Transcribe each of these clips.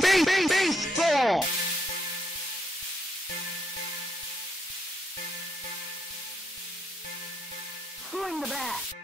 bang, bang, bang, baseball. Swing the bat.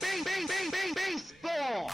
Bang, bang, bang, bang, baseball.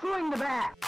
Swing the bat.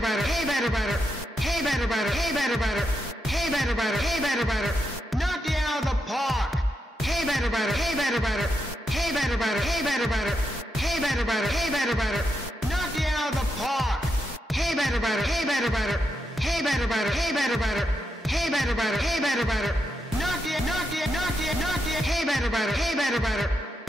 Batter, batter. Hey, batter, batter. Hey, batter, batter. Hey, batter, batter. Hey, batter, batter. Hey, batter, batter. Knock it out of the park. Hey, batter, batter. Hey, batter, batter. Hey, batter, batter. Hey, batter, batter. Hey, batter, batter. Hey, batter, batter. Knock it out of the park. Hey, batter, batter. Hey, batter, batter. Hey, batter, batter. Hey, batter, batter. Hey, batter, batter. Hey, batter, batter. Knock it, knock it, knock it, knock it. Hey, batter, batter. Hey, batter, batter.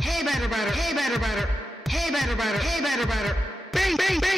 Hey, batter, batter. Hey, batter, batter. Hey, batter, batter. Hey, batter, batter. Bang, bang, bang,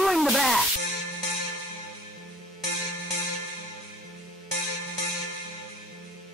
Swing the bat.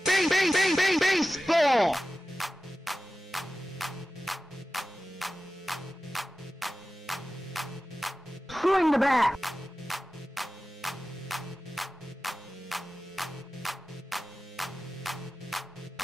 Bang, bang, bang, baseball. Swing the bat.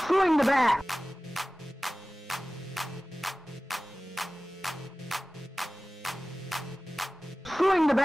Swing the bat. Swing the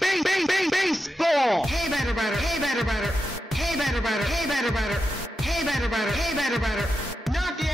bang, bang, bang, baseball. Hey, batter, batter. Hey, batter, batter. Hey, batter, batter. Hey, batter, batter.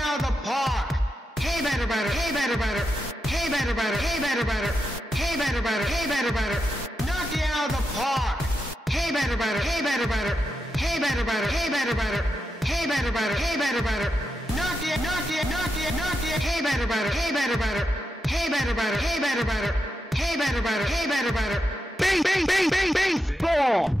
Out of the park. Hey, batter, batter. Hey, batter, batter. Hey, batter, batter. Hey, batter, batter. Hey, batter, batter. Hey, batter, batter. Knock it out of the park. Hey, batter, batter. Hey, batter, batter. Hey, batter, batter. Hey, batter, batter. Hey, batter, batter. Hey, batter, batter. Knock it, knock it, knock it, knock it. Hey, batter, batter. Hey, batter, batter. Hey, batter, batter. Hey, batter, batter. Hey, batter, batter. Hey, batter, batter. Bang, bang, bang, bang, baseball.